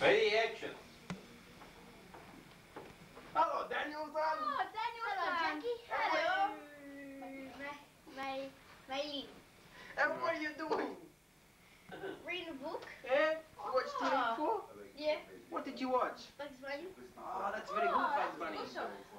Ready, action. Hello, Daniel-san. Oh, Daniel. Hello, Jackie. Hello. My, my, my. And what are you doing? reading a book. Eh? You watch ah. TV before? Yeah. What did you watch? Bugs Bunny. Oh, that's very good, ah, Bugs Bunny.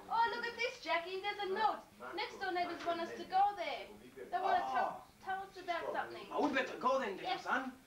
Oh, look at this, Jackie. There's a note. Next door neighbors want us to go there. They want to tell, tell us about something. Oh, we better go then, Daniel-san. Oh,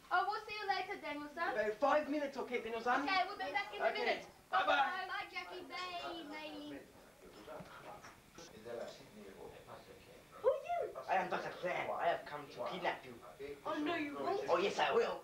we'll see you later, Daniel-san. Uh, five minutes, okay, Daniel-san? Okay, we'll be back in a Okay. minute. Bye-bye. Bye, Jackie. Bye, Miley. Who are you? I am Dr. Clan. I have come to kidnap you. Oh, no, you won't. Oh, yes, I will.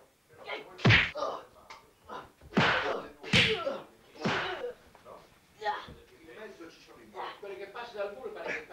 Quello che passa dal muro pare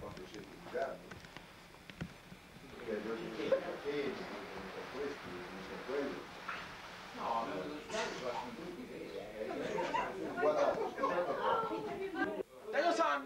con il vostro vento quando siete in. Perché gli altri cateni, questi, questo, quello. No, me lo sono tutti. Guardate, guardate. Daniel-san!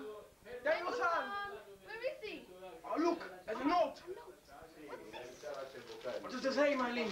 Daniel-san! Where is he? Oh, look, there's a note. What does it say? 100.000.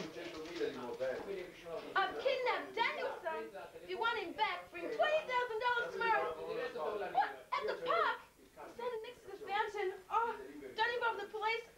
I've kidnapped Daniel-san. If you want him back, bring $20,000 tomorrow. What? At the park? I'm standing next to the fountain. Oh, don't involve the police.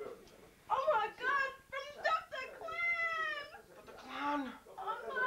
Oh, my God. From Dr. Clan. Dr. Clown. Oh, no.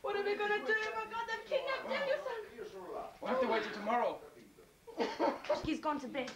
What are we going to do? Oh, my God, they've kidnapped Daniel-san. We'll have to wait till tomorrow. He's gone to bed.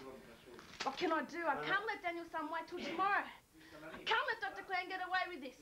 What can I do? I can't let Daniel-san wait till tomorrow. I can't let Dr. Clan get away with this.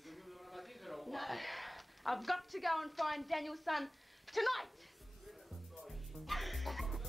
No. I've got to go and find Daniel-san tonight.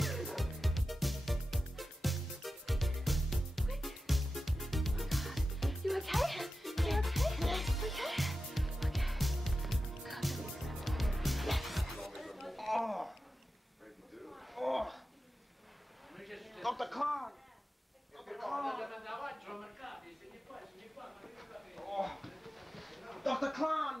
Dr. Clown.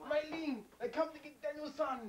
Marlene, they come to get Daniel-san.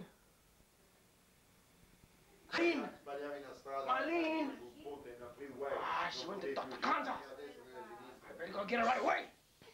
Marlene. Sbagliavi. Marlene. sul ponte in a freeway. Ah, she went to Dr. potevi Khan's dire house. adesso che è sinistra. I better go get her right away.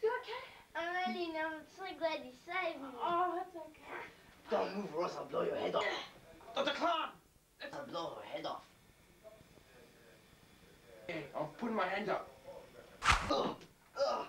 You okay? I'm really, I'm so glad you saved me. Oh, that's okay. Don't move or else I'll blow your head off. Dr. Clown. I'll blow her head off. Hey, I'm putting my hand up. Ugh. Ugh.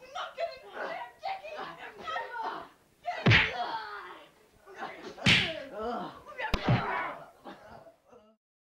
You're not getting me out, Jackie. Ugh. What is rec- What are you supposed to do, Mark? No, right? I'm not supposed to talk. E da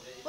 qua a mendicazione. Una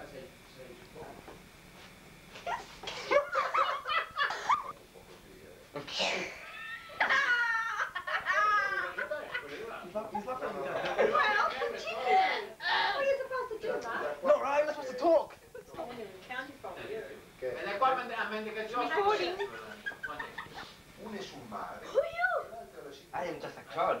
è sul mare. Who are you? l'altra è la città. I am just a clown.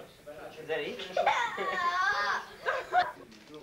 Is that it?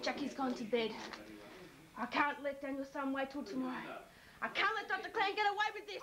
Jackie's gone to bed. I can't let Daniel-san wait till tomorrow. I can't let Dr. Clan get away with this.